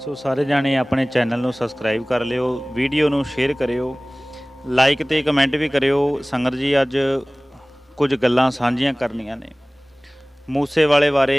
ਸੋ ਸਾਰੇ ਜਾਣੇ ਆਪਣੇ ਚੈਨਲ ਨੂੰ ਸਬਸਕ੍ਰਾਈਬ ਕਰ ਲਿਓ, ਵੀਡੀਓ ਨੂੰ ਸ਼ੇਅਰ ਕਰਿਓ ਲਾਈਕ ਤੇ ਕਮੈਂਟ ਵੀ ਕਰਿਓ। ਸੰਗਤ ਜੀ, ਅੱਜ ਕੁਝ ਗੱਲਾਂ ਸਾਂਝੀਆਂ ਕਰਨੀਆਂ ਨੇ। ਮੂਸੇ ਵਾਲੇ ਬਾਰੇ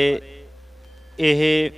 ਇਹ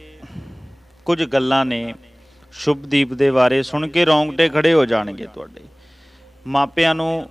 ਕੁਝ ਗੱਲਾਂ ਨੇ, ਸ਼ੁਭਦੀਪ ਦੇ ਬਾਰੇ ਸੁਣ ਕੇ ਰੌਂਗਟੇ ਖੜੇ ਹੋ ਜਾਣਗੇ ਤੁਹਾਡੇ। ਮਾਪਿਆਂ ਨੂੰ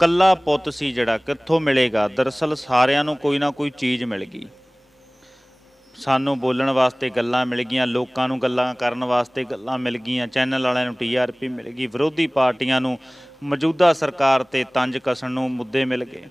ਕੱਲਾ ਪੁੱਤ ਸੀ ਜਿਹੜਾ, ਕਿੱਥੋਂ ਮਿਲੇਗਾ? ਦਰਅਸਲ ਸਾਰਿਆਂ ਨੂੰ ਕੋਈ ਨਾ ਕੋਈ ਚੀਜ਼ ਮਿਲ ਗਈ। ਸਾਨੂੰ ਬੋਲਣ ਵਾਸਤੇ ਗੱਲਾਂ ਮਿਲ ਗਈਆਂ, ਲੋਕਾਂ ਨੂੰ ਗੱਲਾਂ ਕਰਨ ਵਾਸਤੇ ਗੱਲਾਂ ਮਿਲ ਗਈਆਂ, ਚੈਨਲ ਵਾਲਿਆਂ ਨੂੰ ਟੀਆਰਪੀ ਮਿਲ ਗਈ, ਵਿਰੋਧੀ ਪਾਰਟੀਆਂ ਨੂੰ ਮੌਜੂਦਾ ਸਰਕਾਰ ਤੇ ਤੰਜ ਕਸਣ ਨੂੰ ਮੁੱਦੇ ਮਿਲ ਗਏ।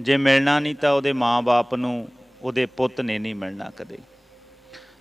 ਜੇ ਮਿਲਣਾ ਨਹੀਂ ਤਾਂ ਉਹਦੇ ਮਾਂ-ਬਾਪ ਨੂੰ ਉਹਦੇ ਪੁੱਤ ਨੇ ਨਹੀਂ ਮਿਲਣਾ ਕਦੇ।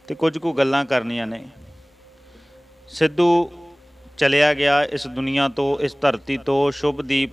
ਤੇ ਕੁਝ ਕੁ ਗੱਲਾਂ ਕਰਨੀਆਂ ਨੇ। ਸਿੱਧੂ ਚਲਿਆ ਗਿਆ ਇਸ ਦੁਨੀਆ ਤੋਂ, ਇਸ ਧਰਤੀ ਤੋਂ, ਸ਼ੁਭਦੀਪ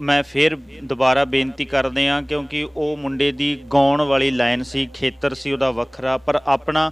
ਮੈਂ ਫੇਰ ਦੁਬਾਰਾ ਬੇਨਤੀ ਕਰਦੇ ਆ ਕਿਉਂਕਿ ਉਹ ਮੁੰਡੇ ਦੀ ਗਾਉਣ ਵਾਲੀ ਲਾਈਨ ਸੀ, ਖੇਤਰ ਸੀ, ਉਹਦਾ ਵੱਖਰਾ, ਪਰ ਆਪਣਾ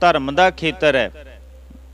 ਧਰਮ ਦਾ ਖੇਤਰ ਹੈ।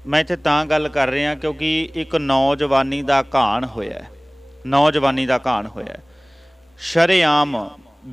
ਮੈਂ ਇੱਥੇ ਤਾਂ ਗੱਲ ਕਰ ਰਿਹਾ, ਕਿਉਂਕਿ ਇੱਕ ਨੌਜਵਾਨੀ ਦਾ ਘਾਣ ਹੋਇਆ ਨੌਜਵਾਨੀ ਦਾ ਘਾਣ ਹੋਇਆ ਸ਼ਰੇਆਮ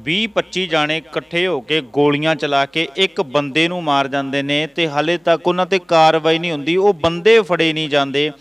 20 25 ਜਾਣੇ ਇਕੱਠੇ ਹੋ ਕੇ ਗੋਲੀਆਂ ਚਲਾ ਕੇ ਇੱਕ ਬੰਦੇ ਨੂੰ ਮਾਰ ਜਾਂਦੇ ਨੇ ਤੇ ਹਾਲੇ ਤੱਕ ਉਹਨਾਂ ਤੇ ਕਾਰਵਾਈ ਨਹੀਂ ਹੁੰਦੀ, ਉਹ ਬੰਦੇ ਫੜੇ ਨਹੀਂ ਜਾਂਦੇ।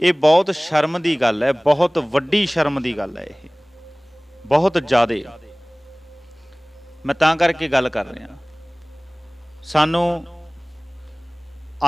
ਇਹ ਬਹੁਤ ਸ਼ਰਮ ਦੀ ਗੱਲ ਹੈ, ਬਹੁਤ ਵੱਡੀ ਸ਼ਰਮ ਦੀ ਗੱਲ ਹੈ ਇਹ। ਬਹੁਤ ਜ਼ਿਆਦੇ। ਮੈਂ ਤਾਂ ਕਰਕੇ ਗੱਲ ਕਰ ਰਿਹਾ। ਸਾਨੂੰ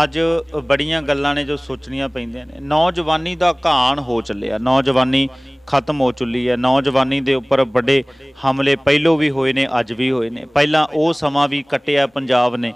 ਅੱਜ ਬੜੀਆਂ ਗੱਲਾਂ ਨੇ ਜੋ ਸੋਚਣੀਆਂ ਪੈਂਦੀਆਂ ਨੇ। ਨੌਜਵਾਨੀ ਦਾ ਘਾਣ ਹੋ ਚੱਲਿਆ। ਨੌਜਵਾਨੀ ਖਤਮ ਹੋ ਚੁੱਲੀ ਹੈ। ਨੌਜਵਾਨੀ ਦੇ ਉੱਪਰ ਵੱਡੇ ਹਮਲੇ ਪਹਿਲੋਂ ਵੀ ਹੋਏ ਨੇ, ਅੱਜ ਵੀ ਹੋਏ ਨੇ। ਪਹਿਲਾਂ ਉਹ ਸਮਾਂ ਵੀ ਕੱਟਿਆ ਪੰਜਾਬ ਨੇ,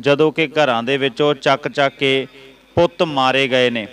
ਜਦੋਂ ਕਿ ਘਰਾਂ ਦੇ ਵਿੱਚੋਂ ਚੱਕ ਚੱਕ ਕੇ ਪੁੱਤ ਮਾਰੇ ਗਏ ਨੇ।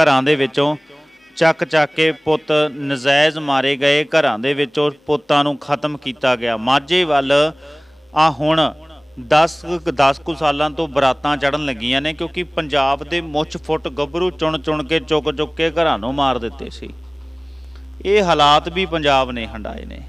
ਘਰਾਂ ਦੇ ਵਿੱਚੋਂ ਚੱਕ ਚੱਕ ਕੇ ਪੁੱਤ ਨਜਾਇਜ਼ ਮਾਰੇ ਗਏ। ਘਰਾਂ ਦੇ ਵਿੱਚੋਂ ਪੁੱਤਾਂ ਨੂੰ ਖਤਮ ਕੀਤਾ ਗਿਆ। ਮਾਝੇ ਵੱਲ ਆ ਹੁਣ 10 10 ਕੁ ਸਾਲਾਂ ਤੋਂ ਬਰਾਤਾਂ ਚੜਨ ਲੱਗੀਆਂ ਨੇ ਕਿਉਂਕਿ ਪੰਜਾਬ ਦੇ ਮੁੱਛ ਫੁੱਟ ਗੱਭਰੂ ਚੁਣ ਚੁਣ ਕੇ, ਚੁੱਕ ਚੁੱਕ ਕੇ ਘਰਾਂ ਨੂੰ ਮਾਰ ਦਿੱਤੇ ਸੀ। ਇਹ ਹਾਲਾਤ ਵੀ ਪੰਜਾਬ ਨੇ ਹੰਡਾਏ ਨੇ।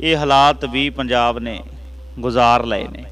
ਇਹ ਹਾਲਾਤ ਵੀ ਪੰਜਾਬ ਨੇ ਗੁਜ਼ਾਰ ਲਏ ਨੇ।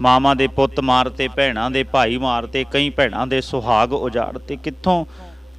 ਮਾਵਾਂ ਦੇ ਪੁੱਤ ਮਾਰਤੇ ਭੈਣਾਂ ਦੇ ਭਾਈ ਮਾਰਤੇ ਕਈ ਭੈਣਾਂ ਦੇ ਸੁਹਾਗ ਉਜਾੜਤੇ ਕਿੱਥੋਂ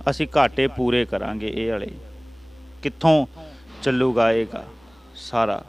ਅਸੀਂ ਘਾਟੇ ਪੂਰੇ ਕਰਾਂਗੇ ਇਹ ਵਾਲੇ? ਕਿੱਥੋਂ ਚੱਲੂਗਾ ਇਹਗਾ ਸਾਰਾ?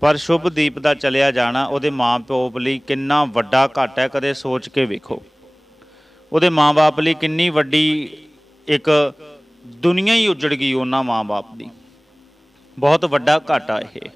ਪਰ ਸ਼ੁਭਦੀਪ ਦਾ ਚਲਿਆ ਜਾਣਾ ਉਹਦੇ ਮਾਂ-ਪਿਓ ਲਈ ਕਿੰਨਾ ਵੱਡਾ ਘਾਟਾ ਹੈ, ਕਦੇ ਸੋਚ ਕੇ ਵੇਖੋ। ਉਹਦੇ ਮਾਂ-ਬਾਪ ਲਈ ਕਿੰਨੀ ਵੱਡੀ ਇੱਕ ਦੁਨੀਆ ਹੀ ਉਜੜ ਗਈ ਉਹਨਾਂ ਮਾਂ-ਬਾਪ ਦੀ। ਬਹੁਤ ਵੱਡਾ ਘਾਟਾ ਇਹ।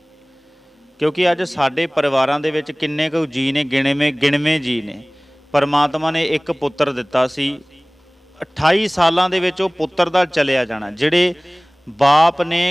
ਕਿਉਂਕਿ ਅੱਜ ਸਾਡੇ ਪਰਿਵਾਰਾਂ ਦੇ ਵਿੱਚ ਕਿੰਨੇ ਕੁ ਜੀ ਨੇ ਗਿਣਵੇਂ ਗਿਣਵੇਂ ਜੀ ਨੇ। ਪਰਮਾਤਮਾ ਨੇ ਇੱਕ ਪੁੱਤਰ ਦਿੱਤਾ ਸੀ। 28 ਸਾਲਾਂ ਦੇ ਵਿੱਚ ਉਹ ਪੁੱਤਰ ਦਾ ਚਲਿਆ ਜਾਣਾ ਜਿਹੜੇ ਬਾਪ ਨੇ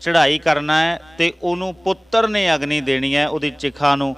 ਚੜ੍ਹਾਈ ਕਰਨਾ ਹੈ ਤੇ ਉਹਨੂੰ ਪੁੱਤਰ ਨੇ ਅਗਨੀ ਦੇਣੀ ਹੈ ਉਹਦੀ ਚਿਖਾ ਨੂੰ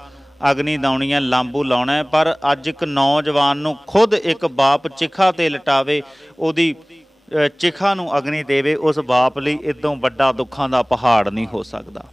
ਅਗਨੀ ਲਾਉਣੀ ਹੈ ਲਾਂਬੂ ਲਾਉਣਾ ਹੈ। ਪਰ ਅੱਜ ਇੱਕ ਨੌਜਵਾਨ ਨੂੰ ਖੁਦ ਇੱਕ ਬਾਪ ਚਿਖਾ ਤੇ ਲਟਾਵੇ ਉਹਦੀ ਅ, ਚਿਖਾ ਨੂੰ ਅਗਨੀ ਦੇਵੇ ਉਸ ਬਾਪ ਲਈ ਇਦੋਂ ਵੱਡਾ ਦੁੱਖਾਂ ਦਾ ਪਹਾੜ ਨਹੀਂ ਹੋ ਸਕਦਾ।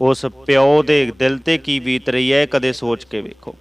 ਉਸ ਪਿਓ ਦੇ ਦਿਲ ਤੇ ਕੀ ਬੀਤ ਰਹੀ ਹੈ ਕਦੇ ਸੋਚ ਕੇ ਵੇਖੋ।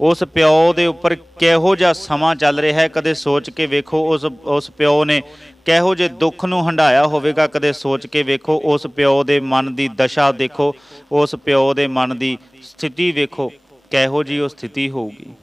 ਉਸ ਪਿਓ ਦੇ ਉੱਪਰ ਕਿਹੋ ਜਿਹਾ ਸਮਾਂ ਚੱਲ ਰਿਹਾ ਹੈ, ਕਦੇ ਸੋਚ ਕੇ ਵੇਖੋ, ਉਸ ਉਸ ਪਿਓ ਨੇ ਕਿਹੋ ਜਿਹੇ ਦੁੱਖ ਨੂੰ ਹੰਡਾਇਆ ਹੋਵੇਗਾ, ਕਦੇ ਸੋਚ ਕੇ ਵੇਖੋ, ਉਸ ਪਿਓ ਦੇ ਮਨ ਦੀ ਦਸ਼ਾ ਦੇਖੋ, ਉਸ ਪਿਓ ਦੇ ਮਨ ਦੀ ਸਥਿਤੀ ਵੇਖੋ, ਕਿਹੋ ਜੀ ਉਹ ਸਥਿਤੀ ਹੋਊਗੀ।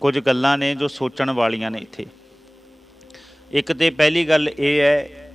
ਕੁਝ ਗੱਲਾਂ ਨੇ ਜੋ ਸੋਚਣ ਵਾਲੀਆਂ ਨੇ ਇੱਥੇ। ਇੱਕ ਤੇ ਪਹਿਲੀ ਗੱਲ ਇਹ ਹੈ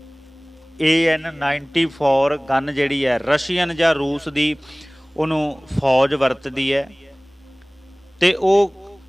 AN94 ਗਨ ਜਿਹੜੀ ਹੈ, ਰਸ਼ੀਅਨ ਜਾਂ ਰੂਸ ਦੀ ਉਹਨੂੰ ਫੌਜ ਵਰਤਦੀ ਹੈ ਤੇ ਉਹ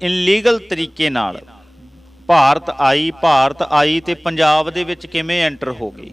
ਇਨਲੀਗਲ ਤਰੀਕੇ ਨਾਲ ਭਾਰਤ ਆਈ ਭਾਰਤ ਆਈ ਤੇ ਪੰਜਾਬ ਦੇ ਵਿੱਚ ਕਿਵੇਂ ਐਂਟਰ ਹੋ ਗਈ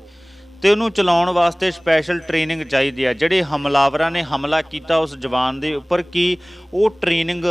ਤੇ ਉਹਨੂੰ ਚਲਾਉਣ ਵਾਸਤੇ ਸਪੈਸ਼ਲ ਟ੍ਰੇਨਿੰਗ ਚਾਹੀਦੀ ਹੈ। ਜਿਹੜੇ ਹਮਲਾਵਰਾਂ ਨੇ ਹਮਲਾ ਕੀਤਾ ਉਸ ਜਵਾਨ ਦੇ ਉੱਪਰ ਕੀ ਉਹ ਟ੍ਰੇਨਿੰਗ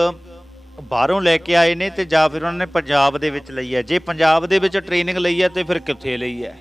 ਬਾਹਰੋਂ ਲੈ ਕੇ ਆਏ ਨੇ ਤੇ ਜਾਂ ਫਿਰ ਉਹਨਾਂ ਨੇ ਪੰਜਾਬ ਦੇ ਵਿੱਚ ਲਈ ਹੈ। ਜੇ ਪੰਜਾਬ ਦੇ ਵਿੱਚ ਟ੍ਰੇਨਿੰਗ ਲਈ ਹੈ ਤੇ ਫਿਰ ਕਿੱਥੇ ਲਈ ਹੈ?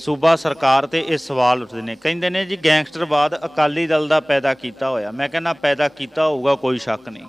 ਸੂਬਾ ਸਰਕਾਰ ਤੇ ਇਹ ਸਵਾਲ ਉੱਠਦੇ ਨੇ। ਕਹਿੰਦੇ ਨੇ ਜੀ, ਗੈਂਗਸਟਰਵਾਦ ਅਕਾਲੀ ਦਲ ਦਾ ਪੈਦਾ ਕੀਤਾ ਹੋਇਆ। ਮੈਂ ਕਹਿੰਦਾ ਪੈਦਾ ਕੀਤਾ ਹੋਊਗਾ, ਕੋਈ ਸ਼ੱਕ ਨਹੀਂ।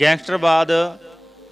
ਗੈਂਗਸਟਰਵਾਦ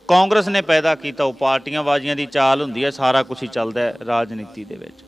ਕਾਂਗਰਸ ਨੇ ਪੈਦਾ ਕੀਤਾ, ਉਹ ਪਾਰਟੀਆਂ ਬਾਜ਼ੀਆਂ ਦੀ ਚਾਲ ਹੁੰਦੀ ਹੈ, ਸਾਰਾ ਕੁਝ ਹੀ ਚੱਲਦਾ ਹੈ ਰਾਜਨੀਤੀ ਦੇ ਵਿੱਚ।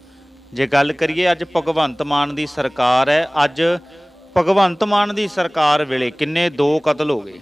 ਜੇ ਗੱਲ ਕਰੀਏ, ਅੱਜ ਭਗਵੰਤ ਮਾਨ ਦੀ ਸਰਕਾਰ ਹੈ। ਅੱਜ ਭਗਵੰਤ ਮਾਨ ਦੀ ਸਰਕਾਰ ਵੇਲੇ ਕਿੰਨੇ ਦੋ ਕਤਲ ਹੋ ਗਏ।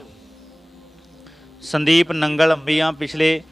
ਸੰਦੀਪ ਨੰਗਲ ਅੰਬੀਆਂ ਪਿਛਲੇ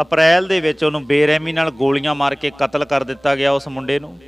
ਅਪ੍ਰੈਲ ਦੇ ਵਿੱਚ ਉਹਨੂੰ ਬੇਰਹਿਮੀ ਨਾਲ ਗੋਲੀਆਂ ਮਾਰ ਕੇ ਕਤਲ ਕਰ ਦਿੱਤਾ ਗਿਆ ਉਸ ਮੁੰਡੇ ਨੂੰ।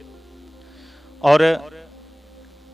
ਔਰ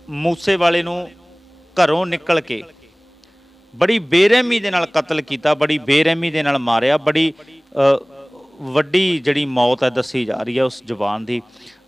ਮੂਸੇ ਵਾਲੇ ਨੂੰ ਘਰੋਂ ਨਿਕਲ ਕੇ ਬੜੀ ਬੇਰਹਿਮੀ ਦੇ ਨਾਲ ਕਤਲ ਕੀਤਾ, ਬੜੀ ਬੇਰਹਿਮੀ ਦੇ ਨਾਲ ਮਾਰਿਆ, ਬੜੀ ਵੱਡੀ ਜਿਹੜੀ ਮੌਤ ਹੈ ਦੱਸੀ ਜਾ ਰਹੀ ਹੈ ਉਸ ਜਵਾਨ ਦੀ।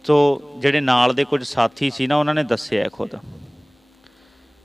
ਸੋ ਜਿਹੜੇ ਨਾਲ ਦੇ ਕੁਝ ਸਾਥੀ ਸੀ ਨਾ, ਉਹਨਾਂ ਨੇ ਦੱਸਿਆ ਖੁਦ।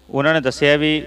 ਉਹਨਾਂ ਨੇ ਦੱਸਿਆ ਵੀ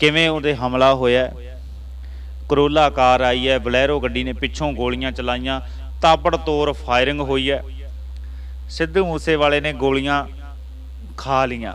ਕਿਵੇਂ ਉਹਦੇ ਹਮਲਾ ਹੋਇਆ ਕਰੋਲਾ ਕਾਰ ਆਈ ਹੈ, ਬਲੈਰੋ ਗੱਡੀ ਨੇ ਪਿੱਛੋਂ ਗੋਲੀਆਂ ਚਲਾਈਆਂ, ਤਾਬੜ ਤੋੜ ਫਾਇਰਿੰਗ ਹੋਈ ਹੈ। ਸਿੱਧੂ ਮੂਸੇਵਾਲੇ ਨੇ ਗੋਲੀਆਂ ਖਾ ਲੀਆਂ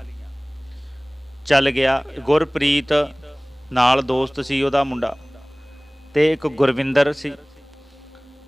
ਚੱਲ ਗਿਆ, ਗੁਰਪ੍ਰੀਤ ਨਾਲ ਦੋਸਤ ਸੀ ਉਹਦਾ ਮੁੰਡਾ ਤੇ ਇੱਕ ਗੁਰਵਿੰਦਰ ਸੀ।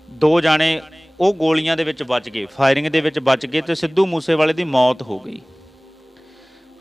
ਦੋ ਜਾਣੇ ਉਹ ਗੋਲੀਆਂ ਦੇ ਵਿੱਚ ਬਚ ਗਏ, ਫਾਇਰਿੰਗ ਦੇ ਵਿੱਚ ਬਚ ਗਏ ਤੇ ਸਿੱਧੂ ਮੂਸੇਵਾਲੇ ਦੀ ਮੌਤ ਹੋ ਗਈ।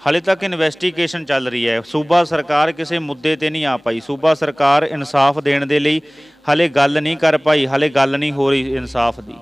ਹਾਲੇ ਤੱਕ ਇਨਵੈਸਟੀਗੇਸ਼ਨ ਚੱਲ ਰਹੀ ਹੈ। ਸੂਬਾ ਸਰਕਾਰ ਕਿਸੇ ਮੁੱਦੇ ਤੇ ਨਹੀਂ ਆ ਪਾਈ। ਸੂਬਾ ਸਰਕਾਰ ਇਨਸਾਫ ਦੇਣ ਦੇ ਲਈ ਹਾਲੇ ਗੱਲ ਨਹੀਂ ਕਰ ਪਾਈ, ਹਾਲੇ ਗੱਲ ਨਹੀਂ ਹੋ ਰਹੀ ਇਨਸਾਫ ਦੀ।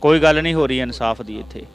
ਕੋਈ ਗੱਲ ਨਹੀਂ ਹੋ ਰਹੀ ਇਨਸਾਫ ਦੀ ਇੱਥੇ।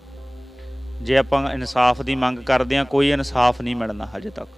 ਜੇ ਆਪਾਂ ਇਨਸਾਫ ਦੀ ਮੰਗ ਕਰਦੇ ਹਾਂ, ਕੋਈ ਇਨਸਾਫ ਨਹੀਂ ਮਿਲਣਾ ਹਜੇ ਤੱਕ।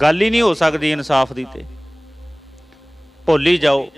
ਗੱਲ ਹੀ ਨਹੀਂ ਹੋ ਸਕਦੀ ਇਨਸਾਫ ਦੀ ਤੇ। ਭੁੱਲੀ ਜਾਓ।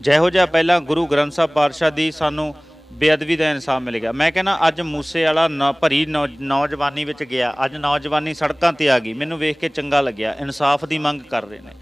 ਜਿਹੋ ਜਿਹਾ ਪਹਿਲਾਂ ਗੁਰੂ ਗ੍ਰੰਥ ਸਾਹਿਬ ਪਾਤਸ਼ਾਹ ਦੀ ਸਾਨੂੰ ਬੇਅਦਬੀ ਦਾ ਇਨਸਾਫ ਮਿਲ ਗਿਆ। ਮੈਂ ਕਹਿੰਦਾ, ਅੱਜ ਮੂਸੇ ਵਾਲਾ ਭਰੀ ਨੌ- ਨੌਜਵਾਨੀ ਵਿੱਚ ਗਿਆ। ਅੱਜ ਨੌਜਵਾਨੀ ਸੜਕਾਂ ਤੇ ਆ ਗਈ। ਮੈਨੂੰ ਵੇਖ ਕੇ ਚੰਗਾ ਲੱਗਿਆ। ਇਨਸਾਫ ਦੀ ਮੰਗ ਕਰ ਰਹੇ ਨੇ।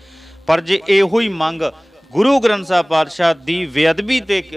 ਪਰ ਜੇ ਇਹੋ ਹੀ ਮੰਗ ਗੁਰੂ ਗ੍ਰੰਥ ਸਾਹਿਬ ਪਾਤਸ਼ਾਹ ਦੀ ਬੇਅਦਬੀ ਤੇ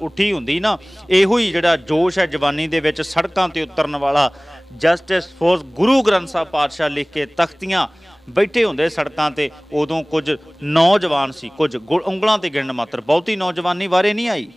ਉੱਠੀ ਹੁੰਦੀ ਨਾ, ਇਹੋ ਹੀ ਜਿਹੜਾ ਜੋਸ਼ ਹੈ ਜਵਾਨੀ ਦੇ ਵਿੱਚ ਸੜਕਾਂ ਤੇ ਉਤਰਨ ਵਾਲਾ ਜਸਟਿਸ ਫੋਰ ਗੁਰੂ ਗ੍ਰੰਥ ਸਾਹਿਬ ਪਾਤਸ਼ਾਹ ਲਿਖ ਕੇ ਤਖਤੀਆਂ ਬੈਠੇ ਹੁੰਦੇ ਸੜਕਾਂ ਤੇ, ਉਦੋਂ ਕੁਝ ਨੌਜਵਾਨ ਸੀ। ਕੁਝ ਗੁ- ਉਂਗਲਾਂ ਤੇ ਗਿਣਨ ਮਾਤਰ। ਬਹੁਤੀ ਨੌਜਵਾਨੀ ਬਾਰੇ ਨਹੀਂ ਆਈ।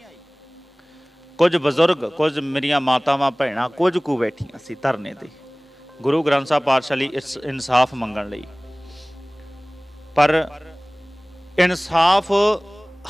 ਕੁਝ ਬਜ਼ੁਰਗ, ਕੁਝ ਮੇਰੀਆਂ ਮਾਤਾਵਾਂ, ਭੈਣਾਂ ਕੁਝ ਕੁ ਬੈਠੀਆਂ ਸੀ ਧਰਨੇ ਤੇ। ਗੁਰੂ ਗ੍ਰੰਥ ਸਾਹਿਬ ਪਾਤਸ਼ਾਹ ਲਈ ਇਸ ਇਨਸਾਫ ਮੰਗਣ ਲਈ। ਪਰ ਇਨਸਾਫ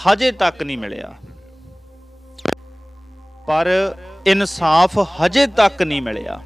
ਹਜੇ ਤੱਕ ਨਹੀਂ ਮਿਲਿਆ। ਪਰ ਇਨਸਾਫ ਹਜੇ ਤੱਕ ਨਹੀਂ ਮਿਲਿਆ।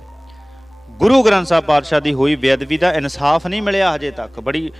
ਗੁਰੂ ਗ੍ਰੰਥ ਸਾਹਿਬ ਪਾਤਸ਼ਾਹ ਦੀ ਹੋਈ ਬੇਅਦਬੀ ਦਾ ਇਨਸਾਫ ਨਹੀਂ ਮਿਲਿਆ ਹਜੇ ਤੱਕ। ਬੜੀ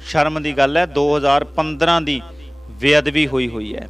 ਸ਼ਰਮ ਦੀ ਗੱਲ ਹੈ 2015 ਦੀ ਬੇਅਦਬੀ ਹੋਈ ਹੋਈ ਹੈ।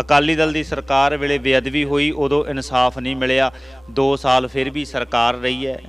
ਅਕਾਲੀ ਦਲ ਦੀ ਸਰਕਾਰ ਵੇਲੇ ਬੇਅਦਬੀ ਹੋਈ, ਉਦੋਂ ਇਨਸਾਫ ਨਹੀਂ ਮਿਲਿਆ। 2 ਸਾਲ ਫਿਰ ਵੀ ਸਰਕਾਰ ਰਹੀ ਹੈ।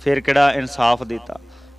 ਫਿਰ ਕਿਹੜਾ ਇਨਸਾਫ ਦਿੱਤਾ?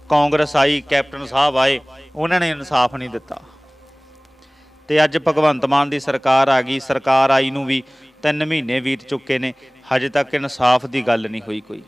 ਕਾਂਗਰਸ ਆਈ, ਕੈਪਟਨ ਸਾਹਿਬ ਆਏ, ਉਹਨਾਂ ਨੇ ਇਨਸਾਫ ਨਹੀਂ ਦਿੱਤਾ। ਤੇ ਅੱਜ ਭਗਵੰਤ ਮਾਨ ਦੀ ਸਰਕਾਰ ਆ ਗਈ। ਸਰਕਾਰ ਆਈ ਨੂੰ ਵੀ 3 ਮਹੀਨੇ ਬੀਤ ਚੁੱਕੇ ਨੇ। ਹਜੇ ਤੱਕ ਇਨਸਾਫ ਦੀ ਗੱਲ ਨਹੀਂ ਹੋਈ ਕੋਈ।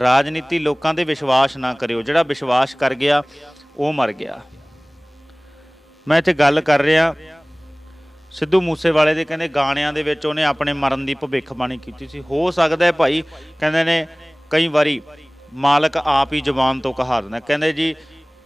ਰਾਜਨੀਤੀ ਲੋਕਾਂ ਦੇ ਵਿਸ਼ਵਾਸ ਨਾ ਕਰਿਓ। ਜਿਹੜਾ ਵਿਸ਼ਵਾਸ ਕਰ ਗਿਆ, ਉਹ ਮਰ ਗਿਆ। ਮੈਂ ਇੱਥੇ ਗੱਲ ਕਰ ਰਿਹਾ। ਸਿੱਧੂ ਮੂਸੇਵਾਲੇ ਦੇ ਕਹਿੰਦੇ ਗਾਣਿਆਂ ਦੇ ਵਿੱਚ ਉਹਨੇ ਆਪਣੇ ਮਰਨ ਦੀ ਭਵਿੱਖਬਾਣੀ ਕੀਤੀ ਸੀ। ਹੋ ਸਕਦਾ ਹੈ ਭਾਈ, ਕਹਿੰਦੇ ਨੇ ਕਈ ਵਾਰੀ ਮਾਲਕ ਆਪ ਹੀ ਜ਼ਬਾਨ ਤੋਂ ਕਹਾ ਦਿੰਦਾ। ਕਹਿੰਦੇ ਜੀ,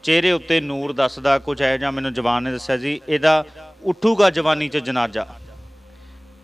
ਚਿਹਰੇ ਉੱਤੇ ਨੂਰ ਦੱਸਦਾ ਕੁਝ ਐ ਜਾਂ ਮੈਨੂੰ ਜ਼ਬਾਨ ਨੇ ਦੱਸਿਆ ਜੀ, ਇਹਦਾ ਉੱਠੂਗਾ ਜਵਾਨੀ 'ਚ ਜਨਾਜ਼ਾ।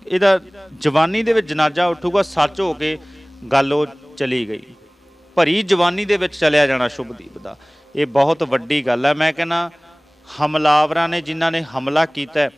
ਇਹਦਾ ਜਵਾਨੀ ਦੇ ਵਿੱਚ ਜਨਾਜ਼ਾ ਉੱਠੂਗਾ, ਸੱਚ ਹੋ ਕੇ ਗੱਲ ਉਹ ਚਲੀ ਗਈ। ਭਰੀ ਜਵਾਨੀ ਦੇ ਵਿੱਚ ਚਲਿਆ ਜਾਣਾ ਸ਼ੁਭਦੀਪ ਦਾ। ਇਹ ਬਹੁਤ ਵੱਡੀ ਗੱਲ ਹੈ। ਮੈਂ ਕਹਿੰਦਾ ਹਮਲਾਵਰਾਂ ਨੇ ਜਿਨ੍ਹਾਂ ਨੇ ਹਮਲਾ ਕੀਤਾ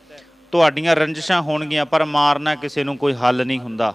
ਤੁਹਾਡੀਆਂ ਰੰਜਿਸ਼ਾਂ ਹੋਣਗੀਆਂ, ਪਰ ਮਾਰਨਾ ਕਿਸੇ ਨੂੰ ਕੋਈ ਹੱਲ ਨਹੀਂ ਹੁੰਦਾ।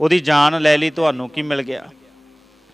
ਉਹਦੀ ਜਾਨ ਲੈ ਲਈ ਤੁਹਾਨੂੰ ਕੀ ਮਿਲ ਗਿਆ?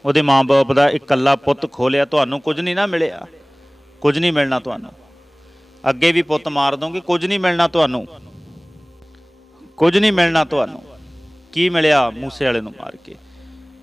ਉਹਦੇ ਮਾਂ-ਬਾਪ ਦਾ ਇਕੱਲਾ ਪੁੱਤ ਖੋਲਿਆ, ਤੁਹਾਨੂੰ ਕੁਝ ਨਹੀਂ ਨਾ ਮਿਲਿਆ। ਕੁਝ ਨਹੀਂ ਮਿਲਣਾ ਤੁਹਾਨੂੰ। ਅੱਗੇ ਵੀ ਪੁੱਤ ਮਾਰ ਦੋਗੇ, ਕੁਝ ਨਹੀਂ ਮਿਲਣਾ ਤੁਹਾਨੂੰ। ਕੁਝ ਨਹੀਂ ਮਿਲਣਾ ਤੁਹਾਨੂੰ। ਕੀ ਮਿਲਿਆ ਮੂਸੇ ਵਾਲੇ ਨੂੰ ਮਾਰ ਕੇ?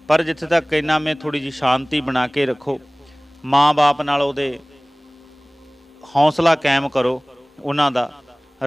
ਪਰ ਜਿੱਥੇ ਤੱਕ ਇਹਨਾਂ ਮੈਂ ਥੋੜੀ ਜੀ ਸ਼ਾਂਤੀ ਬਣਾ ਕੇ ਰੱਖੋ, ਮਾਂ-ਬਾਪ ਨਾਲ ਉਹਦੇ ਹੌਸਲਾ ਕਾਇਮ ਕਰੋ, ਉਹਨਾਂ ਦਾ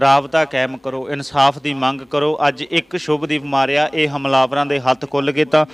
ਰਾਬਤਾ ਕਾਇਮ ਕਰੋ, ਇਨਸਾਫ ਦੀ ਮੰਗ ਕਰੋ। ਅੱਜ ਇੱਕ ਸ਼ੁਭਦੀਪ ਮਾਰਿਆ, ਇਹ ਹਮਲਾਵਰਾਂ ਦੇ ਹੱਥ ਖੁੱਲ ਗਏ ਤਾਂ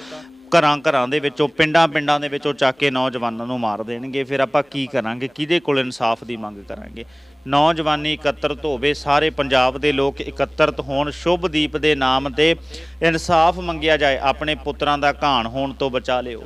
ਘਰਾਂ ਘਰਾਂ ਦੇ ਵਿੱਚੋਂ ਪਿੰਡਾਂ ਪਿੰਡਾਂ ਦੇ ਵਿੱਚੋਂ ਚੱਕ ਕੇ ਨੌਜਵਾਨਾਂ ਨੂੰ ਮਾਰ ਦੇਣਗੇ। ਫਿਰ ਆਪਾਂ ਕੀ ਕਰਾਂਗੇ? ਕਿਹਦੇ ਕੋਲ ਇਨਸਾਫ ਦੀ ਮੰਗ ਕਰਾਂਗੇ? ਨੌਜਵਾਨੀ ਇਕੱਤਰਤ ਹੋਵੇ ਸਾਰੇ ਪੰਜਾਬ ਦੇ ਲੋਕ ਇਕੱਤਰਤ ਹੋਣ। ਸ਼ੁਭਦੀਪ ਦੇ ਨਾਮ ਤੇ ਇਨਸਾਫ ਮੰਗਿਆ ਜਾਏ, ਆਪਣੇ ਪੁੱਤਰਾਂ ਦਾ ਘਾਣ ਹੋਣ ਤੋਂ ਬਚਾ ਲਿਓ।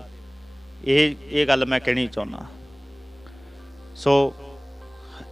ਇਹ ਇਹ ਗੱਲ ਮੈਂ ਕਹਿਣੀ ਚਾਹੁੰਦਾ। ਸੋ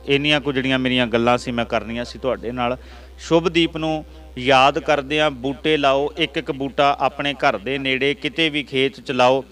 ਇੰਨੀਆਂ ਕੁ ਜਿਹੜੀਆਂ ਮੇਰੀਆਂ ਗੱਲਾਂ ਸੀ ਮੈਂ ਕਰਨੀਆਂ ਸੀ ਤੁਹਾਡੇ ਨਾਲ। ਸ਼ੁਭਦੀਪ ਨੂੰ ਯਾਦ ਕਰਦੇ ਆ ਬੂਟੇ ਲਾਓ, ਇੱਕ ਇੱਕ ਬੂਟਾ ਆਪਣੇ ਘਰ ਦੇ ਨੇੜੇ, ਕਿਤੇ ਵੀ ਖੇਤ ਚ ਲਾਓ।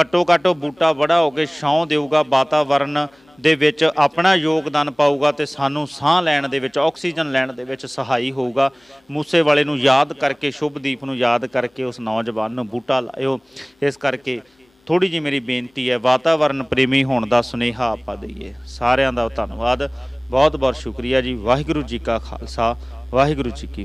ਘੱਟੋ ਘੱਟ ਉਹ ਬੂਟਾ ਬੜਾ ਹੋ ਕੇ ਛਾਂ ਦੇਊਗਾ, ਵਾਤਾਵਰਨ ਦੇ ਵਿੱਚ ਆਪਣਾ ਯੋਗਦਾਨ ਪਾਊਗਾ ਤੇ ਸਾਨੂੰ ਸਾਹ ਲੈਣ ਦੇ ਵਿੱਚ, ਆਕਸੀਜਨ ਲੈਣ ਦੇ ਵਿੱਚ ਸਹਾਈ ਹੋਊਗਾ। ਮੂਸੇ ਵਾਲੇ ਨੂੰ ਯਾਦ ਕਰਕੇ, ਸ਼ੁਭਦੀਪ ਨੂੰ ਯਾਦ ਕਰਕੇ ਉਸ ਨੌਜਵਾਨ ਨੂੰ ਬੂਟਾ ਲਾਇਓ। ਇਸ ਕਰਕੇ ਥੋੜੀ ਜੀ ਮੇਰੀ ਬੇਨਤੀ ਹੈ, ਵਾਤਾਵਰਨ ਪ੍ਰੇਮੀ ਹੋਣ ਦਾ ਸੁਨੇਹਾ ਆਪਾਂ ਦਈਏ। ਸਾਰਿਆਂ ਦਾ ਧੰਨਵਾਦ। ਬਹੁਤ ਬਹੁਤ ਸ਼ੁਕਰੀਆ ਜੀ। ਵਾਹਿਗੁਰੂ ਜੀ ਕਾ ਖਾਲਸਾ, ਵਾਹਿਗੁਰੂ ਜੀ ਕੀ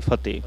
ਫਤਿਹ।